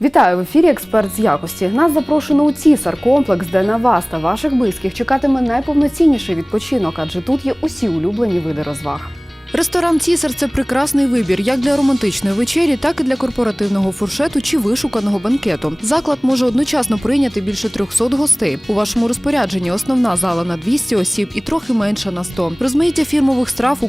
Вітаю в ефірі Експерт з якості. Нас запрошено у Цісар комплекс, де на вас та ваших близьких чекатиме найповноцінніший відпочинок, адже тут є усі улюблені види розваг. Ресторан Цісар це прекрасний вибір як для романтичної вечері, так і для корпоративного фуршету чи вишуканого банкету. Заклад може одночасно прийняти більше 300 гостей. У вашому розпорядженні основна зала на 200 осіб і трохи менша на 100. Розмаїття фірмових страв у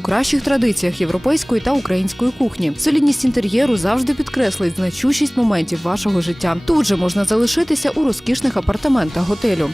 кращих традиціях європейської та української кухні. Солідність інтер'єру завжди підкреслить значущість моментів вашого життя. Тут же можна залишитися у розкішних апартаментах готелю.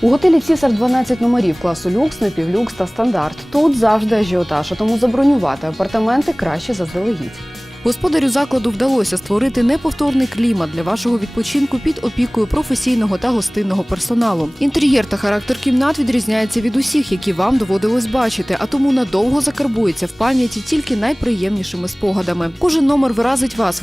У готелі Цісар 12 номерів класу люкс, напівлюкс та стандарт. Тут завжди ажіотаж, а тому забронювати апартаменти краще заздалегідь. Господарю закладу вдалося створити неповторний клімат для вашого відпочинку під опікою професійного та гостинного персоналу. Інтер'єр та характер кімнат відрізняється від усіх, які вам доводилось бачити, а тому надовго закарбується в пам'яті тільки найприємнішими спогадами. Кожен номер виразить вас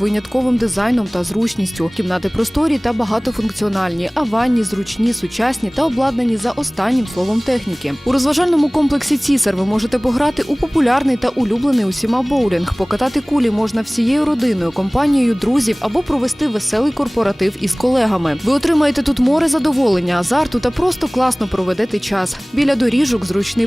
винятковим дизайном та зручністю. Кімнати просторі та багатофункціональні, а ванні зручні, сучасні та обладнані за останнім словом техніки. У розважальному комплексі Цісар ви можете пограти у популярний та улюблений усіма боулінг, покатати кулі можна всією родиною, компанією друзів або провести веселий корпоратив із колегами. Ви отримаєте тут море задоволення, азарту та просто класно проведете час. Біля доріжок зручний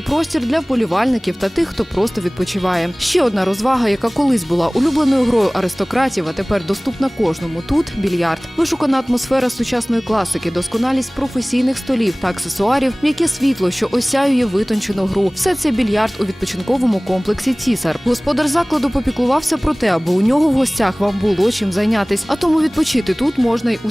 простір для вболівальників та тих, хто просто відпочиває. Ще одна розвага, яка колись була улюбленою грою аристократів, а тепер доступна кожному. Тут більярд. Вишукана атмосфера сучасної класики, досконалість професійних столів та аксесуарів, м'яке світло, що осяює витончену гру. Все це більярд у відпочинковому комплексі Цісар. Господар закладу попіклувався про те, аби у нього в гостях вам було чим зайнятись. А тому відпочити тут можна й у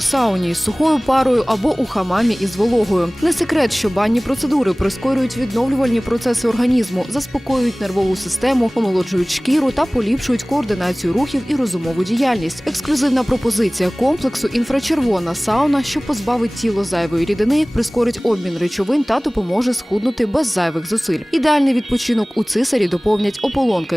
сауні з сухою парою або у хамамі із вологою. Не секрет, що банні процедури прискорюють відновлювальні процеси організму, заспокоюють нервову систему, омолоджують шкіру та поліпшують координацію рухів і розумову діяльність. Ексклюзивна пропозиція комплексу інфрачервона сауна, що позбавить тіло зайвої рідини, прискорить обмін речовин та допоможе схуднути без зайвих зусиль. Ідеальний відпочинок у цисарі доповнять ополонка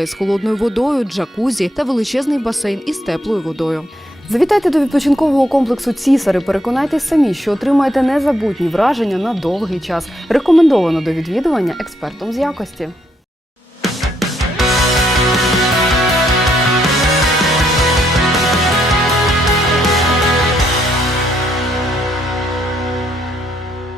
із холодною водою, джакузі та величезний басейн із теплою водою. Завітайте до відпочинкового комплексу Цісари. переконайтесь самі, що отримаєте незабутні враження на довгий час. Рекомендовано до відвідування експертом з якості.